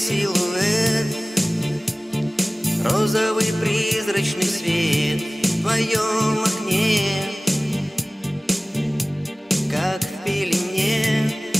силуэт. Розовый призрачный свет в твоем окне. Как в пелене.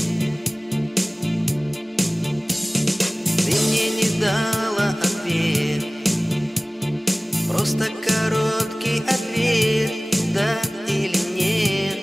Ты мне не дала ответ. Просто короткий ответ Да или нет.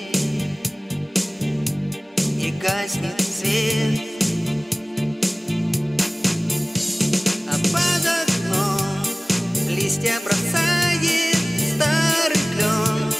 И гаснет свет листья бросает старый клен.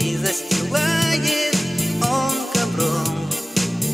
И застилает он ковром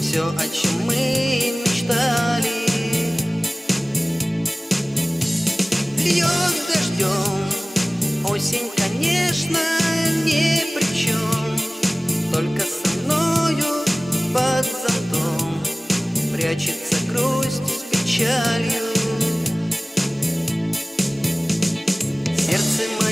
Все, о чем мы мечтали. Льет дождем Осень, конечно, ни при чем Только со мною под зонтом Прячется грусть с печалью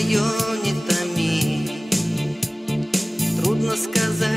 Мое не томи. Трудно сказать,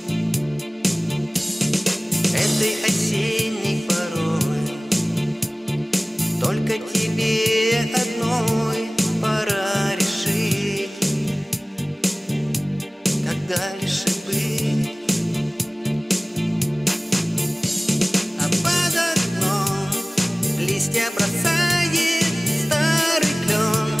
листья бросает старый клен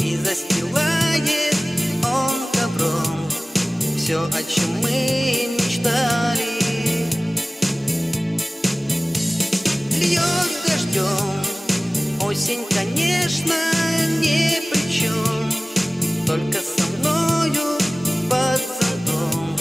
И застилает он ковром Все, о чем мы мечтали. Льет дождем Осень, конечно, ни при чем Только со мною под зонтом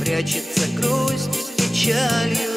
Прячется грусть с печалью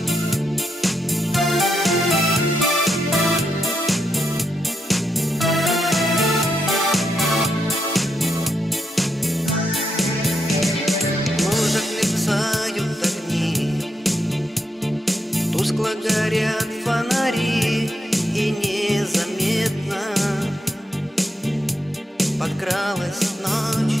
Подкралась ночь.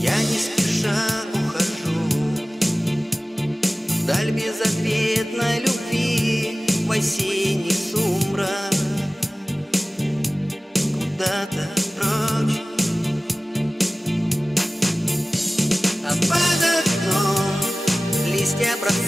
Я не спеша ухожу Вдаль безответной любви В осенний сумрак. Куда-то прочь. А под окном листья бросает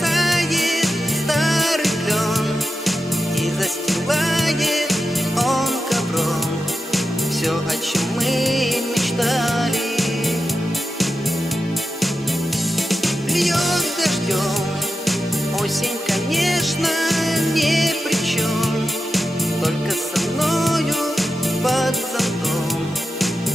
Все, о чем мы мечтали. Льет дождем Осень, конечно, ни при чем Только со мною под зонтом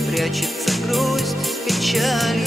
Прячется грусть с печалью